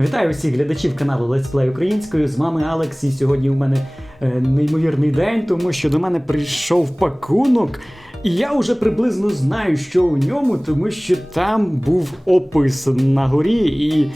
Вітаю всіх глядачів каналу Let's Play українською. З вами Алекс. І сьогодні у мене е, неймовірний день, тому що до мене прийшов пакунок. І я вже приблизно знаю, що у ньому, тому що там був опис на горі, і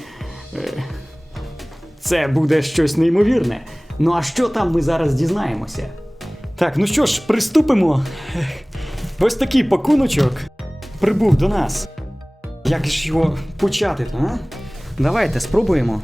е, це буде щось неймовірне. Ну а що там ми зараз дізнаємося? Так, ну що ж, приступимо. Ось такий пакуночок прибув до нас. Як ж його почати, а? Давайте спробуємо.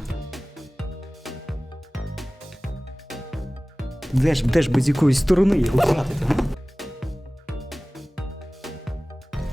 Де ж, де ж без якоїсь сторони його а?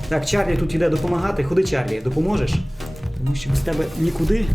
Так, Чарлі тут іде допомагати. Ходи, Чарлі, допоможеш? Тому що без тебе нікуди,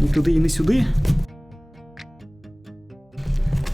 ні туди і не сюди.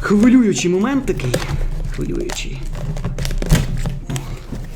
Хвилюючий момент такий. Хвилюючий.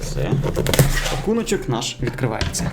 Все. Пакуночок наш відкривається.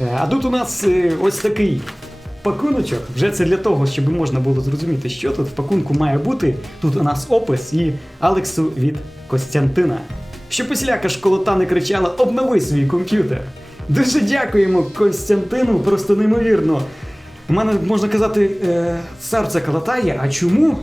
Е, А тут у нас е, ось такий пакуночок. Вже це для того, щоб можна було зрозуміти, що тут в пакунку має бути. Тут у нас опис і Алексу від Костянтина. Щоб посіляка школота не кричала обнови свій комп'ютер. Дуже дякуємо Костянтину, просто неймовірно. У мене можна казати, е, серце калатає. А чому?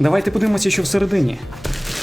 Давайте подивимося, що всередині.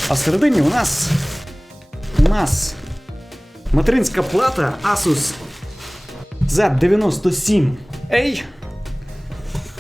А всередині у нас. У нас материнська плата Asus Z97 Ей.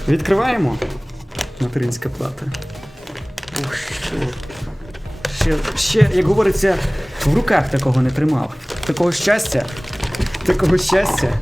Відкриваємо. Материнська плата. Ух, що. Ще, ще, як говориться, в руках такого не тримав. Такого щастя. Такого щастя.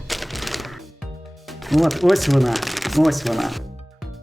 От, ось вона. Ось вона.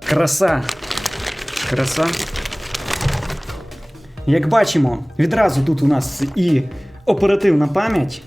Краса. Краса. Як бачимо, відразу тут у нас і оперативна пам'ять.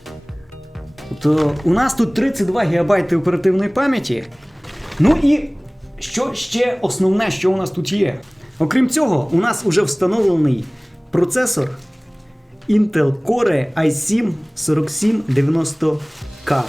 Тобто у нас тут 32 ГБ оперативної пам'яті. Ну і що ще основне, що у нас тут є? Окрім цього, у нас вже встановлений процесор Intel Core i7 4790K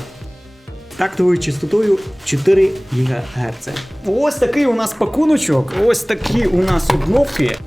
тактовою частотою 4 ГГц. Ось такий у нас пакуночок, ось такі у нас обновки.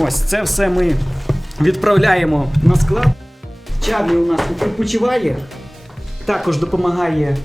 Ось це все ми відправляємо на склад. Чарлі у нас відпочиває, також допомагає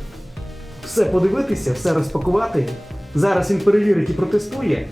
все подивитися, все розпакувати. Зараз він перевірить і протестує.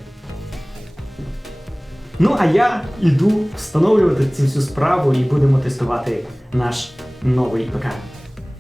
Ну, а я йду встановлювати цю всю справу і будемо тестувати наш новий ПК.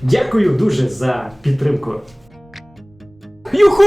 Дякую дуже за підтримку. Юху!